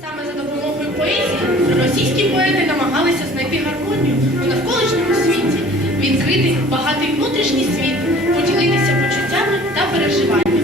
Саме за допомогою поезії російські поети намагалися знайти гармонію у навколишньому світі, відкрити багатий внутрішній світ, поділитися почуттями та переживаннями.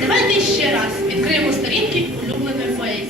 Давайте ще раз відкриємо сторінки улюбленої поезії.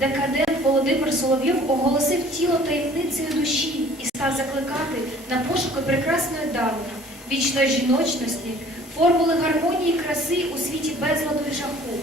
Декадент Володимир Соловйов оголосив тіло таємницею душі і став закликати на пошуки прекрасної дами, вічної жіночності, формули гармонії краси у світі безладу і жаху.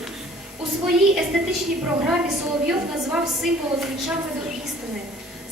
У своїй естетичній програмі Соловйов назвав символи ключами до істини,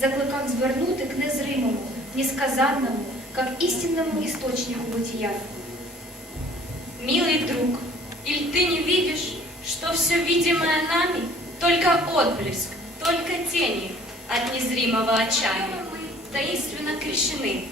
закликав звернути к незримому, несказанному, как истинному источнику бытия. Милый друг, или ты не видишь, что все видимое нами только отблеск, только тени от незримого отчаяния, таинственно крещены,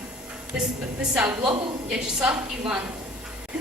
пис- писав блогу В'ячеслав Іванов.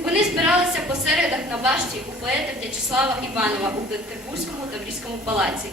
Вони збиралися по середах на башті у поета В'ячеслава Іванова у Петербурзькому Таврійському палаці.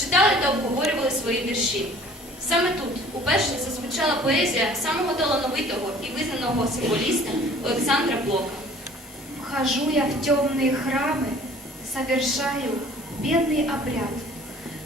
Читали та обговорювали свої вірші. Саме тут уперше зазвучала поезія самого талановитого і визнаного символіста Олександра Блока. Вхожу я в темные храмы, совершаю бедный обряд.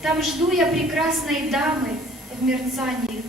Там жду я прекрасной дамы в мерцании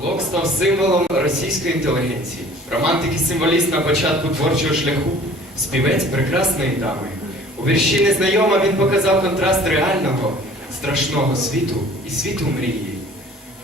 Блок став символом російської інтелігенції, романтик і символіст на початку творчого шляху, співець прекрасної дами. У вірші незнайома він показав контраст реального, страшного світу і світу мрії.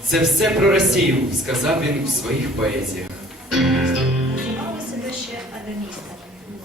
Це все про Росію, сказав він в своїх поезіях. Себе ще адамістами.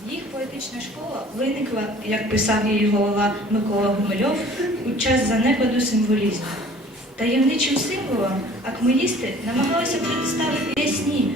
Їх поетична школа виникла, як писав її голова Микола Гумильов, у час занепаду символізму. Таємничим символом акмеїсти намагалися представити ясні,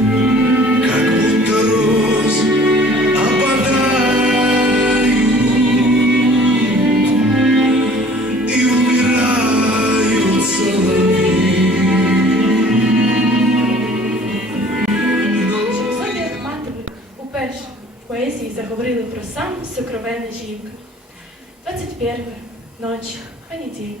ночь, понедельник.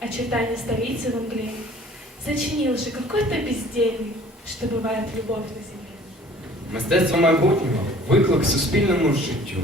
Очертания столицы в мгле. Зачинил же какой-то бездельник, что бывает любовь на земле. Мистецтво майбутнього виклик суспільному життю.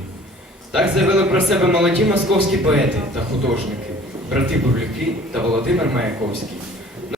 Так заявили про себе молоді московські поети та художники, брати Бурлюки та Володимир Маяковський.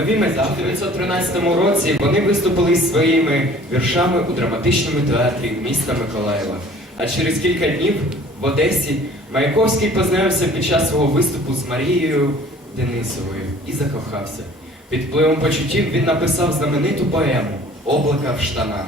Нові мета в 1913 році вони виступили із своїми віршами у драматичному театрі міста Миколаєва. А через кілька днів в Одесі Маяковський познайомився під час свого виступу з Марією Денисовою і закохався. Під впливом почуттів він написав знамениту поему Облака в штанах.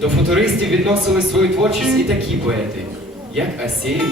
До футуристів відносили свою творчість і такі поети, як Асєєв,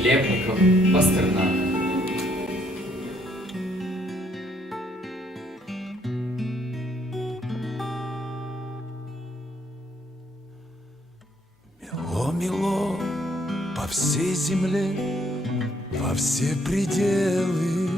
Хлєбніков, Пастернак. Мело-мело по всей земле, во все пределы.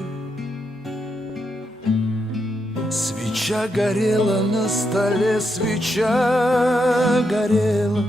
Свеча горела на столе, свеча горела,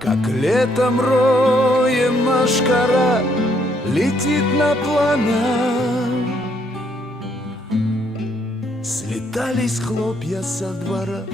Как летом роем машкара летит на пламя. Слетались хлопья со двора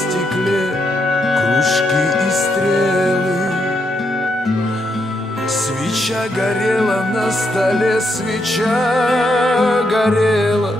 стекле кружки и стрелы. Свеча горела на столе, свеча горела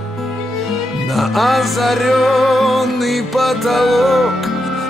На озаренный потолок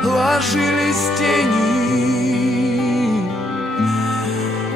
ложились тени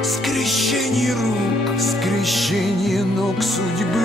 Скрещение рук, скрещение ног судьбы,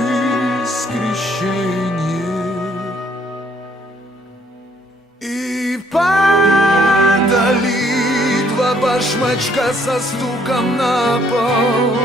башмачка со стуком на пол.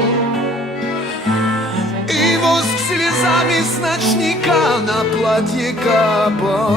И воск слезами с ночника на платье капал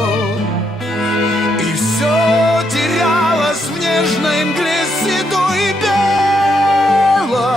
И все терялось в нежной мгле седой и белой.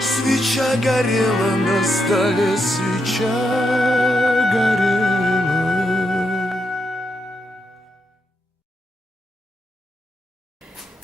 Свеча горела на столе, свеча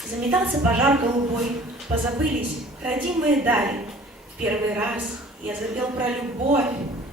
Заметался пожар голубой, позабылись родимые дали. В первый раз я запел про любовь,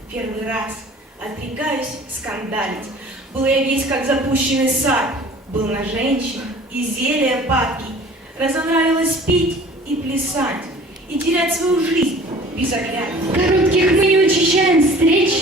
в первый раз отрекаюсь скандалить. Был я весь как запущенный сад, был на женщин и зелье падкий. Разонравилось пить и плясать, и терять свою жизнь без оглядки. Коротких мы не учащаем встреч,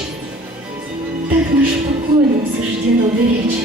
так наш покой нам суждено беречь.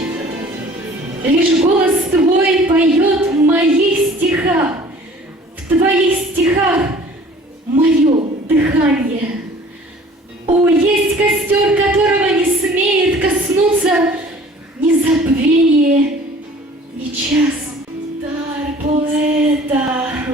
Лишь голос твой поет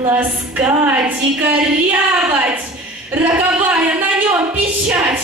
ласкать и корявать, роковая на нем печать.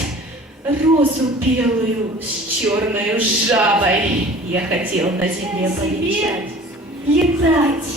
Розу белую с черной жабой я хотел на земле повенчать. Летать.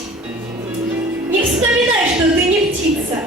Не вспоминай, что ты не птица.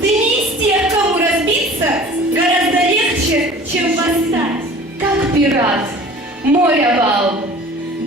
Ты не из тех, кому разбиться гораздо легче, чем восстать. как пират, моря вал,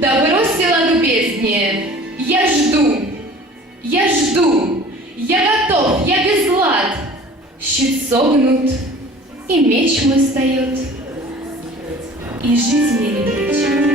да бросила к бездне. Я жду, я жду, Щит согнут, и меч мой встает, и жизни не плечи.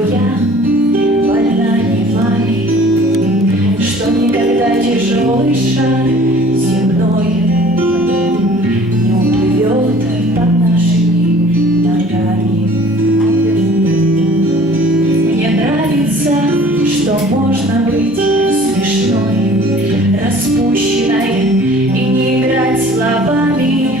словами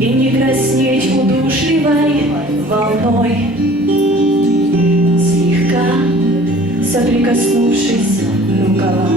И не краснеть удушливой волной. Слегка соприкоснувшись рукава